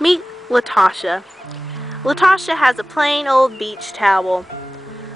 Meet Latasha. Latasha has a plain old beach towel.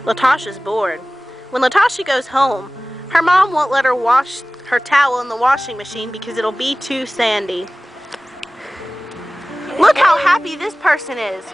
Latasha's bored. When Latasha goes home, her mom won't let her wash her towel in the washing machine because it'll be too sandy. Look how happy this person is.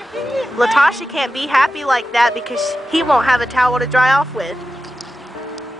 Latasha can't be happy like that because he won't have a towel to dry off with.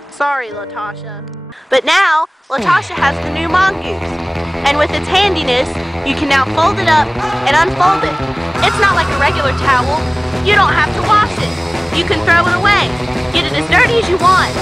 Sorry, Latasha. But now, Latasha has the new mongoose. And with its handiness, you can now fold it up and unfold it. It's not like a regular towel. You don't have to wash it. You can throw it away. Get it as dirty as you want.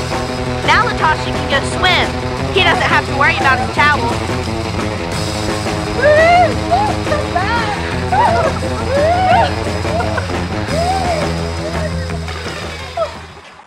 Now Latasha can go swim. He doesn't have to worry about his towel.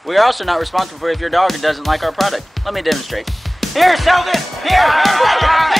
We are also not responsible for if your dog doesn't like our product. Let me demonstrate. Here, sell this! Here! Take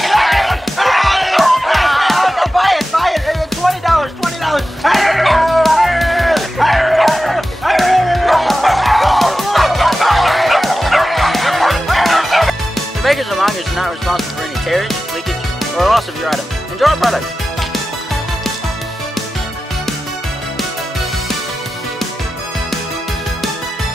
makers of manga are not responsible for any tears, leakage, or loss of your item. Enjoy our product!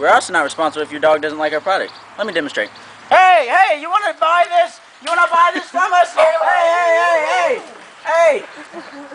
We're also not responsible if your dog doesn't like our product. Let me demonstrate. Hey, hey, you want to buy this? You want to buy this from us? Hey, hey, hey, hey, hey.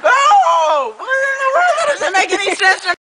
Oh, what in the world doesn't make any sense?